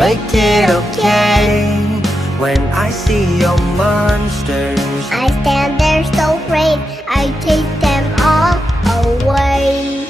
it okay when I see your monsters. I stand there so brave, I take them all away.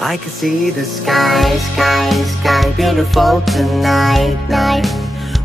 I can see the sky, sky, sky, beautiful tonight, night.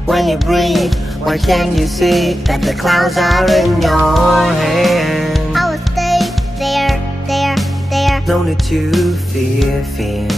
When you breathe, why can't you see that the clouds are in your hand? I will stay there, there, there. No need to fear, fear.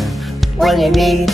When you need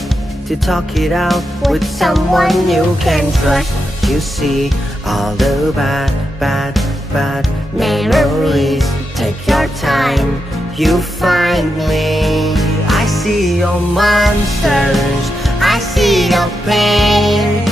to talk it out with someone you can trust, you see all the bad, bad, bad memories. Take your time, you find me. I see your monsters, I see your pain.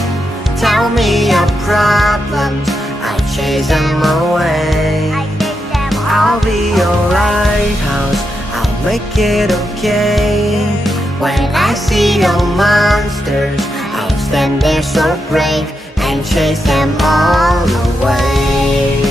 Tell me your problems, I chase them away. I chase them. I'll be your lighthouse, I'll make it okay. When I see your monsters, I'll stand there so brave and chase them all away.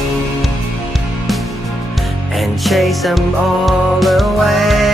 And chase them all away.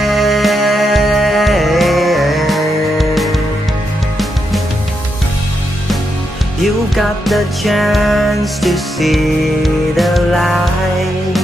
You've got the chance to see the light,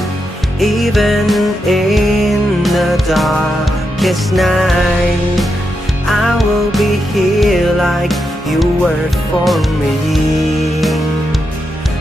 even in the darkest night. Will be here like you were for me.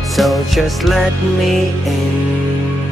So just let me in.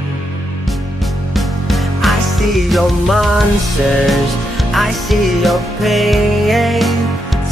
I see your monsters, I see your pain.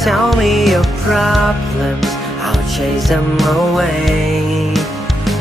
Tell me your problems, I'll chase them away.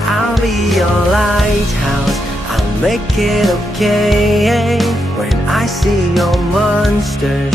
I'll be your lighthouse, I'll make it okay. When I see your monsters,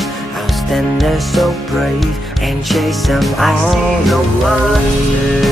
stand there so brave and chase them I see your monsters,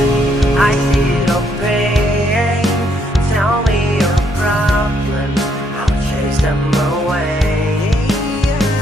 I see your pain. Tell me your problems, I'll chase them away.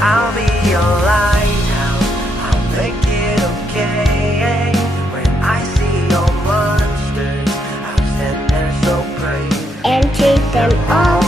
I'll be your lighthouse, I'll make it okay. When I see your monsters, I'll stand there so brave. and chase them all